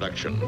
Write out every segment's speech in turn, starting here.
production.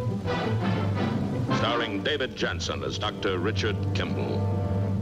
Starring David Janssen as Dr. Richard Kimble,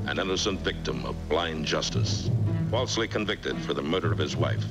an innocent victim of blind justice, falsely convicted for the murder of his wife.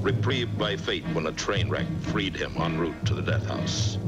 Reprieved by fate when a train wreck freed him en route to the death house.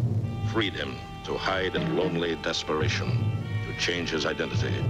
Freed him to hide in lonely desperation, to change his identity,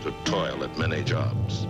to toil at many jobs.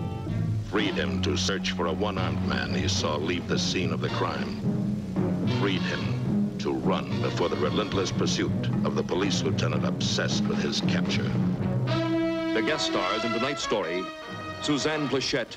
Freed him to search for a one-armed man he saw leave the scene of the crime. Freed him to run before the relentless pursuit of the police lieutenant obsessed with his capture. The guest stars in tonight's story, Suzanne Pleshette,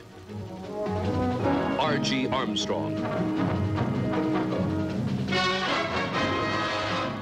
R.G. Armstrong.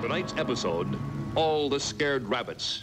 Tonight's episode, All the Scared Rabbits.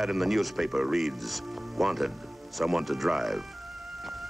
Ad in the newspaper reads, Wanted, someone to drive.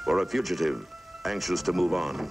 Or a fugitive, anxious to move on.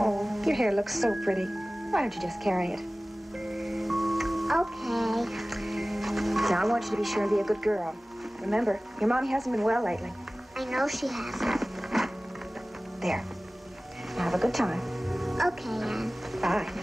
Oh, your hair looks so pretty. Why don't you just carry it? Okay. Now, I want you to be sure and be a good girl. Remember, your mommy hasn't been well lately. I know she hasn't. There. Now, have a good time. Okay, Anne. Bye. Bye.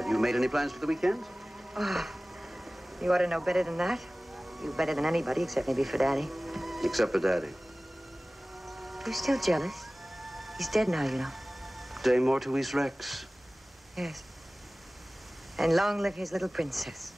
Have you made any plans for the weekend? Ah, you ought to know better than that. You better than anybody, except maybe for Daddy. Except for Daddy. You're still jealous. He's dead now, you know. De mortuis rex. Yes. And long live his little princess.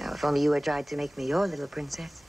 Now, if only you had tried to make me your little princess.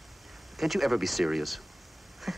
Can't you ever be serious?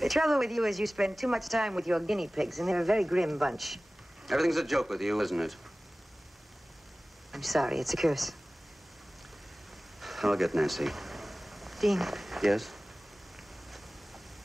The trouble with you is you spend too much time with your guinea pigs, and they're a very grim bunch. Everything's a joke with you, isn't it? I'm sorry, it's a curse. I'll get Nancy. Dean, Yes?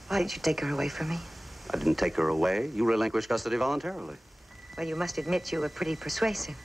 why did you take her away from me? I didn't take her away. You relinquished custody voluntarily. Well, you must admit you were pretty persuasive.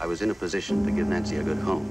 I was in a position to give Nancy a good home.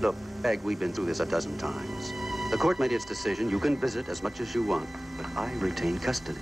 Look, Peg, we've been through this a dozen times. The court made its decision. You can visit as much as you want, but I retain custody.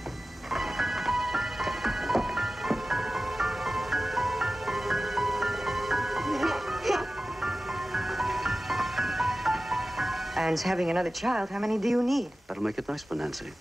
Anne's having another child. How many do you need? That'll make it nice for Nancy.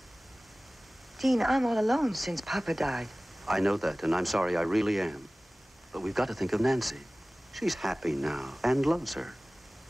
Dean, I'm all alone since Papa died. I know that, and I'm sorry, I really am. But we've got to think of Nancy. She's happy now and loves her.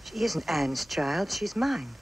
She isn't Anne's child. She's mine.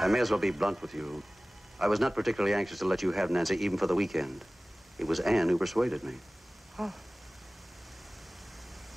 I may as well be blunt with you. I was not particularly anxious to let you have Nancy even for the weekend. It was Anne who persuaded me. Oh.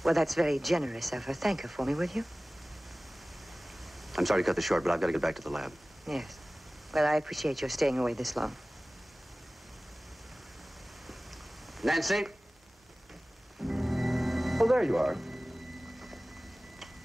Well, that's very generous of her. Thank her for me, will you? I'm sorry to cut this short, but I've got to get back to the lab. Yes. Well, I appreciate your staying away this long. Nancy? Oh, there you are.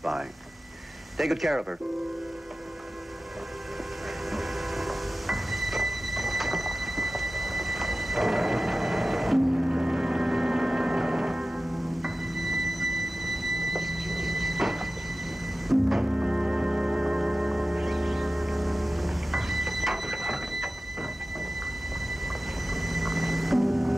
Bye. Take good care of her. Is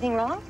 anything wrong?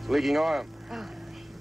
It's leaking oil. Oh.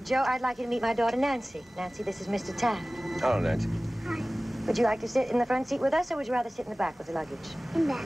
Joe, I'd like you to meet my daughter, Nancy. Nancy, this is Mr. Taft. Hello, Nancy. Hi. Would you like to sit in the front seat with us, or would you rather sit in the back with the luggage? I'm back.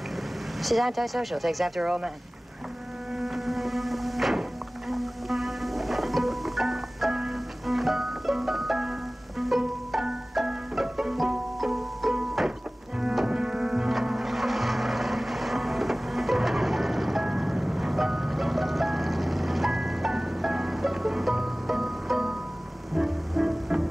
She's antisocial, takes after her old man.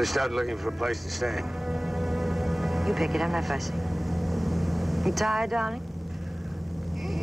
Better start looking for a place to stay. You pick it, I'm not fussy. You tired, darling?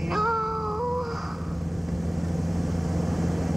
No.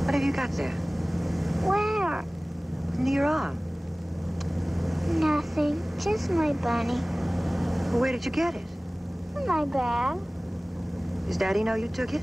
What have you got there? Where? Under your arm. Nothing. Just my bunny. Where did you get it? In My bag. Does Daddy know you took it?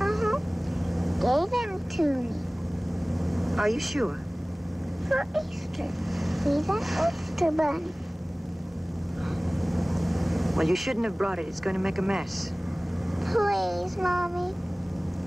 Uh-huh. Gave him to me Are you sure? for Easter. He's an Easter bunny. Well, you shouldn't have brought it. It's going to make a mess. Please, Mommy.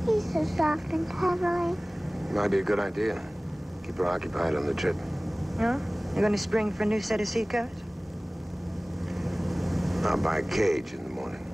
He's so soft and cuddly. Might be a good idea. Keep her occupied on the trip. No? You're going to spring for a new set of seatcovers? I'll buy a cage in the morning.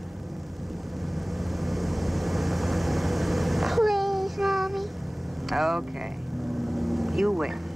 Please, Mommy. Okay. You win.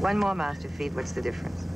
One more to feed. What's the difference?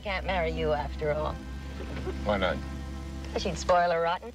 I can't marry you after all. Why not? You'd spoil her rotten.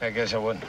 I guess I wouldn't.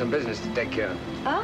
Some business to take care of. Huh?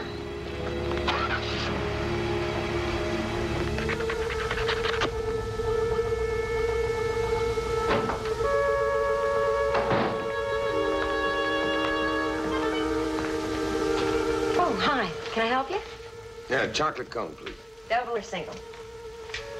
Oh, hi. Can I help you? Yeah, chocolate cone, please. Double or single?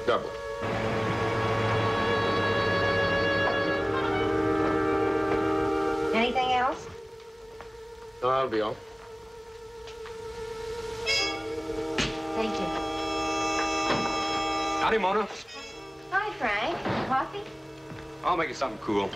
Double. Anything else? No, that'll be all. Thank you. Howdy, Mona. Hi, Frank. Coffee? I'll make you something cool.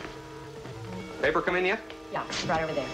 Paper come in yet? Yeah, right over there.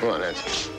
Come on, Nancy.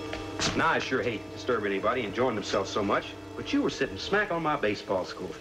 Now, I sure hate to disturb anybody enjoying themselves so much, but you were sitting smack on my baseball scores.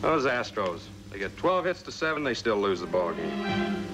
Those Astros. They get 12 hits to 7, they still lose the ball game.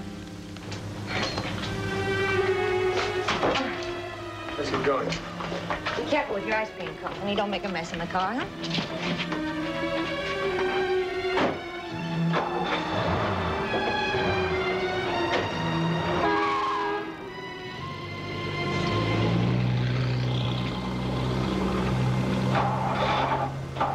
Let's get going. Be careful with your ice cream cone. You don't make a mess in the car, huh?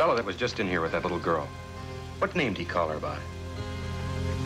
Fellow that was just in here with that little girl. what name did he call her by?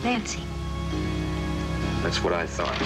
Nancy. That's what I thought.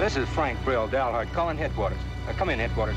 This is Frank Brill, Dalhart, calling headquarters. Uh, come in, headquarters.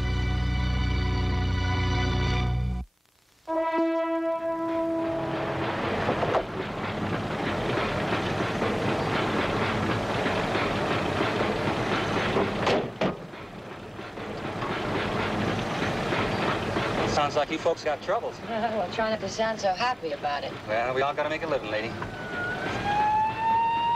Sounds like you folks got troubles. well, try not to sound so happy about it. Well, we all gotta make a living, lady.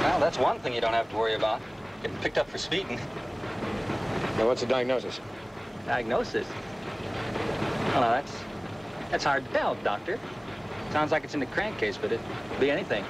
Well, that's one thing you don't have to worry about. Getting picked up for speeding. Now, what's the diagnosis? Diagnosis? Well, that's, that's hard to tell, doctor. Sounds like it's in the crank case, but it could be anything.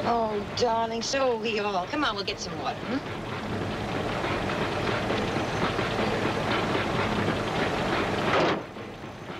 I'm hot, Mommy. Oh, darling, so are we all. Come on, we'll get some water. Hmm?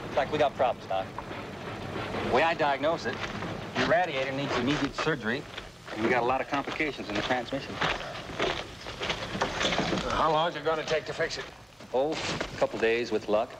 Looks like we got problems, Doc. The way I diagnose it, your radiator needs immediate surgery, and we got a lot of complications in the transmission. How long is it going to take to fix it? Oh, a couple days with luck.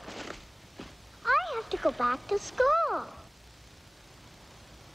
I have to go back to school.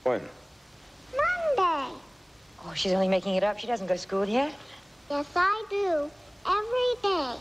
When? Monday. Oh, she's only making it up. She doesn't go to school yet. Yes, I do. Every day.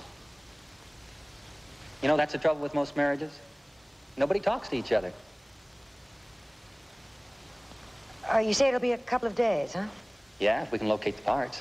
You know, that's the trouble with most marriages. Nobody talks to each other. Oh, you say it'll be a couple of days, huh? Yeah, if we can locate the parts.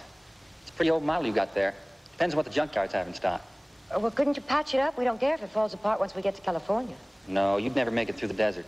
It's a pretty old model you got there. Depends on what the junkyards have in stock. Oh, well, couldn't you patch it up? We don't care if it falls apart once we get to California. No, you'd never make it through the desert.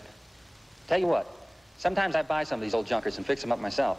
Tell you what, sometimes I buy some of these old junkers and fix them up myself.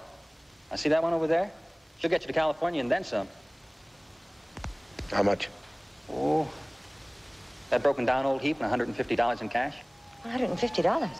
I see that one over there? She'll get you to California and then some. How much? Oh, that broken down old heap and $150 in cash? $150.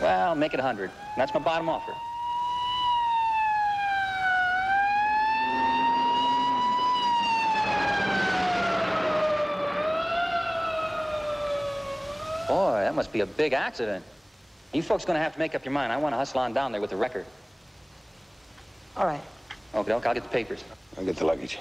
Well, make it 100. That's my bottom offer. Boy, that must be a big accident. You folks are gonna have to make up your mind. I want to hustle on down there with the record. All right. Okay, I'll get the papers. I'll get the luggage.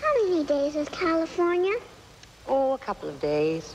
How many days is California? Oh, a couple of days.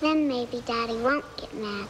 Then maybe Daddy won't get mad.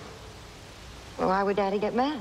Well, why would Daddy get mad?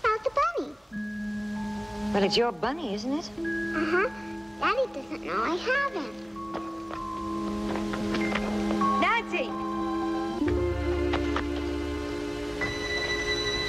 About the bunny. Well, it's your bunny, isn't it? Uh-huh. Daddy doesn't know I have him. Nancy!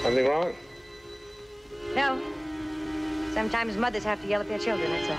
Something wrong? Sometimes mothers have to yell at their children, that's all.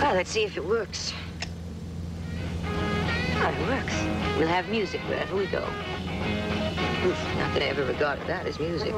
Well, let's see if it works. Oh, it works. We'll have music wherever we go. Oof, not that I ever regarded that as music.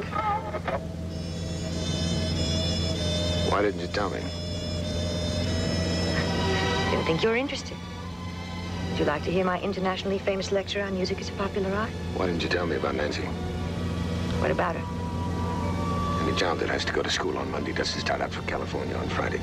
Why didn't you tell me? Didn't think you were interested. Would you like to hear my internationally famous lecture on music as a popular art? Why didn't you tell me about Nancy? What about her? Any child that has to go to school on Monday doesn't start out for California on Friday.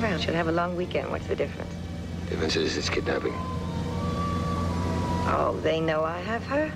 Well, she'll have a long weekend. What's the difference? The Difference is it's kidnapping. Oh, they know I have her.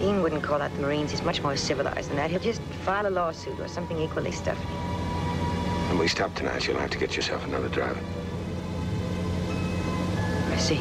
Dean wouldn't call out the Marines. He's much more civilized than that. He'll just file a lawsuit or something equally stuffy. When we stop tonight, you'll have to get yourself another driver. I see.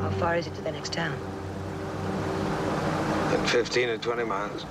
How far is it to the next town? At 15 or 20 miles,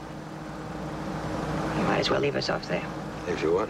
You might as well leave us off there. If you want.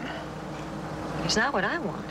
It's not what I want.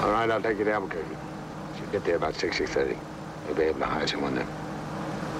All right, I'll take you to Albuquerque. She'll get there about 6, 6.30. You'll be able to hire someone there.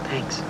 Thanks.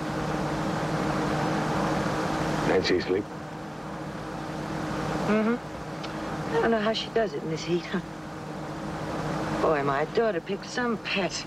Nancy asleep? Mm-hmm. I don't know how she does it in this heat. huh? Boy, my daughter picked some pet.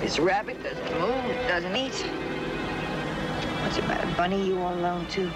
This rabbit doesn't move, it doesn't eat. What's it about a bunny you all alone too?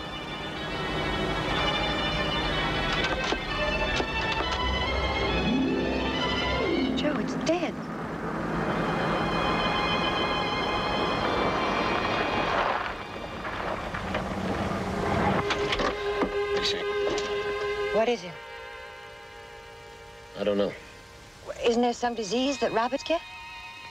Some disease that rabbits get?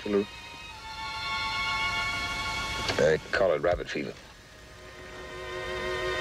Tularemia. They call it rabbit fever.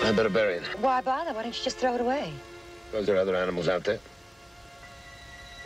I'd better bury it. Why bother? Why don't you just throw it away? Because there are other animals out there.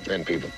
And people.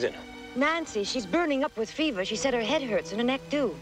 Is it? Nancy, she's burning up with fever. She said her head hurts and her neck too.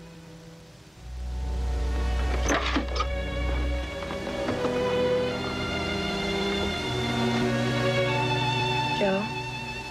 Joe?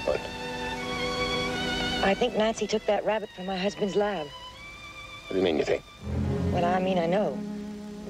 What? I think Nancy took that rabbit from my husband's lab. What do you mean, you think? Well, I mean, I know.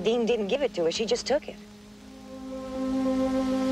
Dean didn't give it to her. She just took it.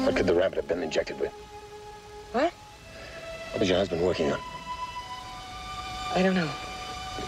What could the rabbit have been injected with? What? Was your husband working on? I don't know.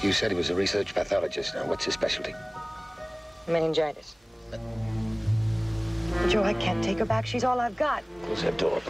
You said he was a research pathologist. Now, what's his specialty? Meningitis. Joe, I can't take her back. She's all I've got. Close that door.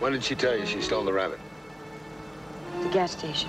When did she tell you she stole the rabbit? The gas station.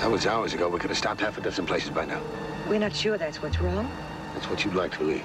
That was hours ago. We could have stopped half a dozen places by now. We're not sure that's what's wrong. That's what you'd like to believe.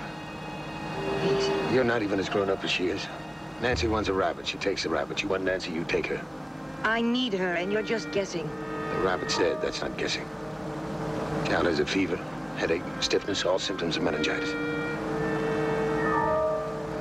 Please. You're not even as grown up as she is. Nancy wants a rabbit. She takes the rabbit. You want Nancy, you take her. I need her, and you're just guessing. The rabbit's dead. That's not guessing. Child has a fever, headache, stiffness, all symptoms of meningitis. You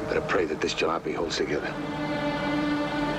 better pray that this jalopy holds together.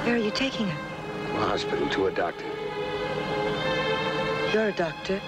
Where are you taking her? To a hospital, to a doctor. You're a doctor.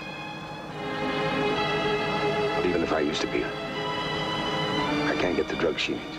Even if I used to be. I can't get the drugs she needs.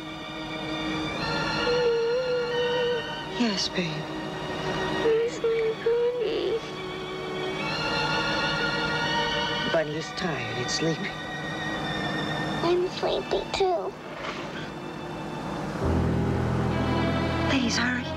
Yes, babe. Where's my bunny? Bunny is tired. It's sleepy. I'm sleepy too. Please, hurry.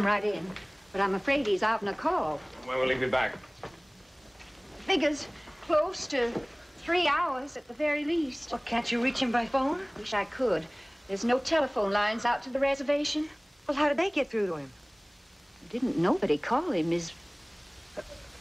Come right in. But I'm afraid he's out on a call. When will he be back? Figures close to three hours at the very least. Well, can't you reach him by phone? Wish I could. There's no telephone lines out to the reservation. Well, how did they get through to him? Didn't nobody call him, Miss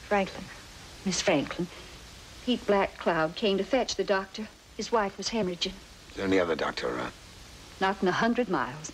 Franklin. Miss Franklin. Pete Black Cloud came to fetch the doctor. His wife was hemorrhaging. Is there any other doctor around? Not in a hundred miles.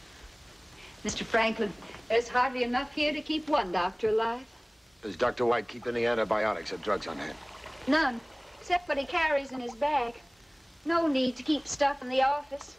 Mr. Franklin, there's hardly enough here to keep one doctor alive. Does Dr. White keep any antibiotics or drugs on hand? None, except what he carries in his bag. No need to keep stuff in the office.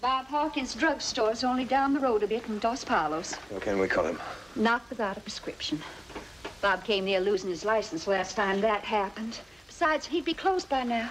Bob Hawkins' drugstore's only down the road a bit in Dos Palos. What can we call him? Not without a prescription. Bob came near losing his license last time that happened. Besides, he'd be closed by now.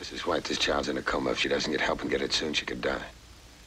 Mrs. White, this child's in a coma. If she doesn't get help and get it soon, she could die.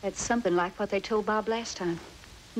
That's something like what they told Bob last time.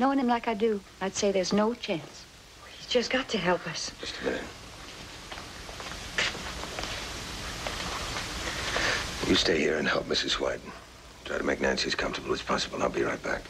Knowing him like I do, I'd say there's no chance. He's just got to help us. Just a minute. You stay here and help Mrs. White. Try to make Nancy as comfortable as possible. I'll be right back.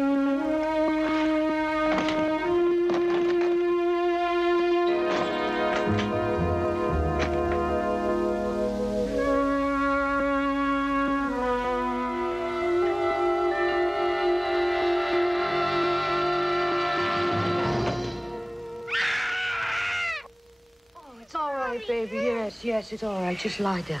Yes, yes, it's all right. Just lie down.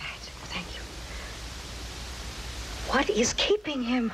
Right. Thank you. What is keeping him?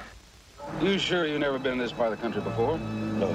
You sure you've never been in this part of the country before? No.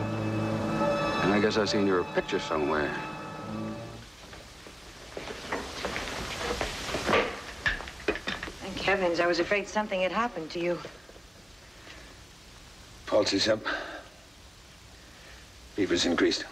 And I guess I've seen your picture somewhere. Thank heavens, I was afraid something had happened to you. Pulse is up. Fever's increased.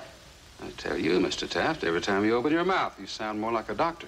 I tell you, Mr. Taft, every time you open your mouth, you sound more like a doctor.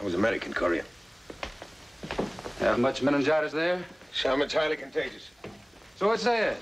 I was American courier. Have much meningitis there? Some it's highly contagious. So what's that?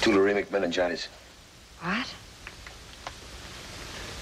Tularemic meningitis. What?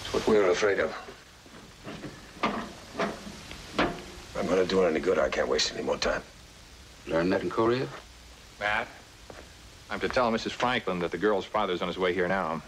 It's what we were afraid of. If I'm not doing any good, I can't waste any more time. Learn that in Korea? Matt, I'm to tell Mrs. Franklin that the girl's father's on his way here now.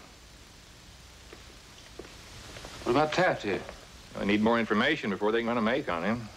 What about Taft here? I need more information before they can run a make on him.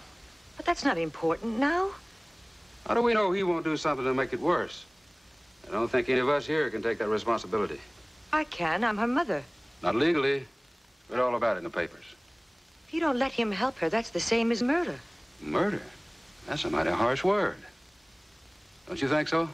But that's not important now. How do we know he won't do something to make it worse? I don't think any of us here can take that responsibility. I can. I'm her mother. Not legally. Read all about it in the papers. If you don't let him help her, that's the same as murder. Murder? That's a mighty harsh word. Don't you think so?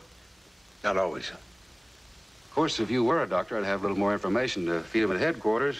Not always. Of course, if you were a doctor, I'd have a little more information to feed him at headquarters.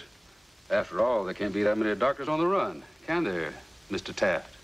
After all, there can't be that many doctors on the run, can there, Mr. Taft?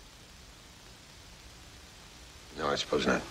No, I suppose not.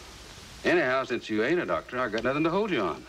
Anyhow, since you ain't a doctor, I've got nothing to hold you on.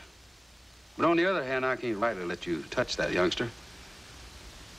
But on the other hand, I can't rightly let you touch that youngster.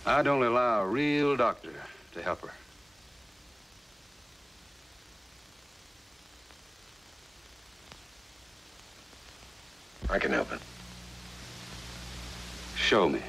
I'd only allow a real doctor to help her. I can help it. Show me.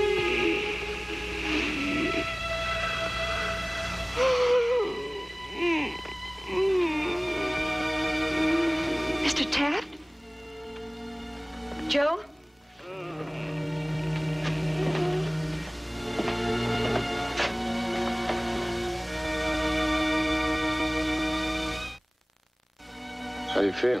How do you feel?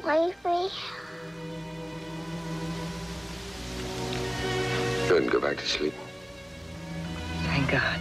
Sleepy. Good, go back to sleep. Thank God.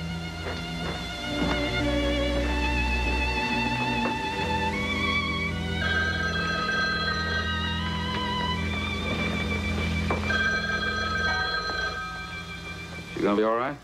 You gonna be all right?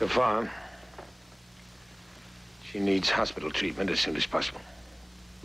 So far, she needs hospital treatment as soon as possible.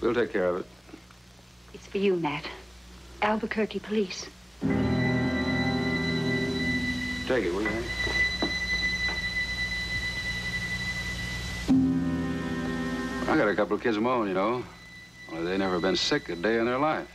We'll take care of it. It's for you, Matt. Albuquerque police. Take it, will you, I got a couple of kids of my own, you know. Only they never been sick a day in their life.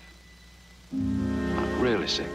Not really sick.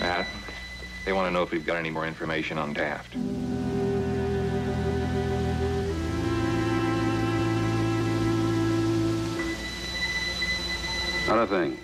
Matt, they want to know if we've got any more information on Taft. Not a thing.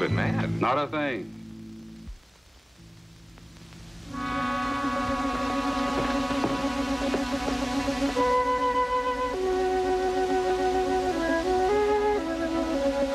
But Matt, Not a thing.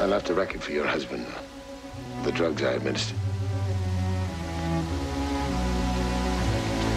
I left a record for your husband. The drugs I administered.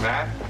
Matt?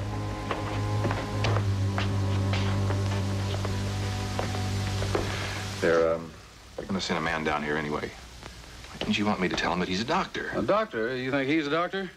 To send a man down here anyway. Why didn't you want me to tell him that he's a doctor? A doctor? You think he's a doctor?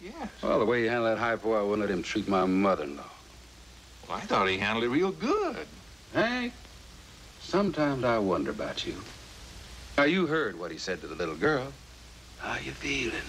Yes. Well, the way you handled that hypo, I wouldn't let him treat my mother-in-law. Well, I thought he handled it real good. Hank, sometimes I wonder about you. Now, you heard what he said to the little girl. How you feeling?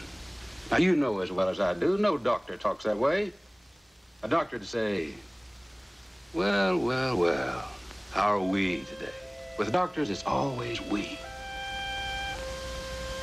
Now, you know as well as I do, no doctor talks that way. A doctor'd say, well, well, well, how are we today? With doctors, it's always we.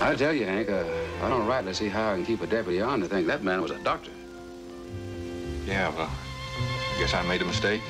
I tell you, Hank, uh, I don't rightly see how I can keep a deputy on to think that man was a doctor. Yeah, well, I guess I made a mistake.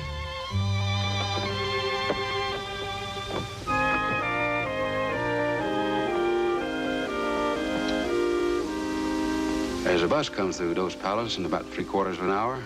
As a bus comes through Dos Palos in about three quarters of an hour.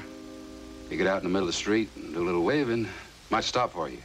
You get out in the middle of the street and do a little waving. Might stop for you.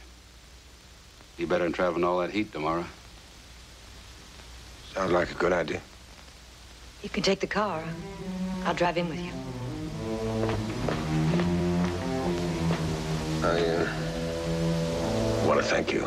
You better than traveling all that heat tomorrow. Sounds like a good idea. You can take the car. I'll drive in with you. I, uh, want to thank you.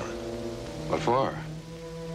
What for?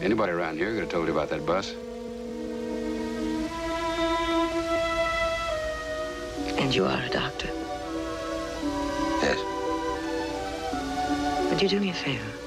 Anybody around here could have told you about that bus. And you are a doctor. Yes. Would you do me a favor?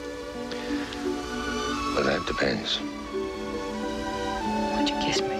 Well, that depends. Would you kiss me?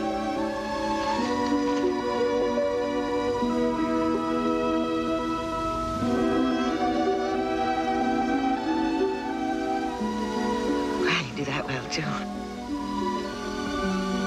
Well, you do that well, too.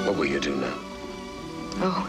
What will you do now? Oh,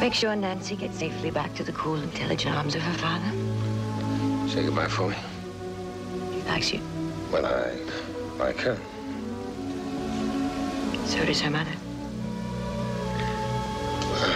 make sure Nancy gets safely back to the cool, intelligent arms of her father. Say goodbye for me. He likes you. Well, I like her. So does her mother.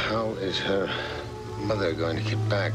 How is her mother going to get back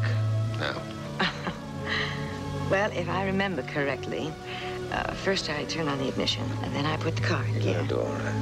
now? Well, if I remember correctly, uh, first I turn on the ignition, and then I put the car in You're gear. do all right.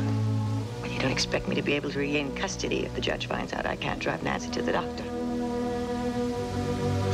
Well, you don't expect me to be able to regain custody if the judge finds out I can't drive Nancy to the doctor.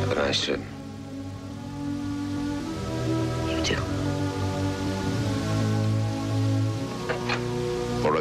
But I should. You do.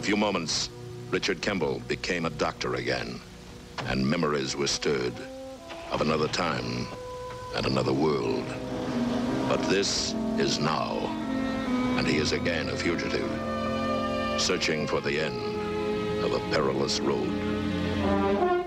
Few moments, Richard Kimble became a doctor again, and memories were stirred of another time and another world. But this is now, and he is again a fugitive, searching for the end of a perilous road.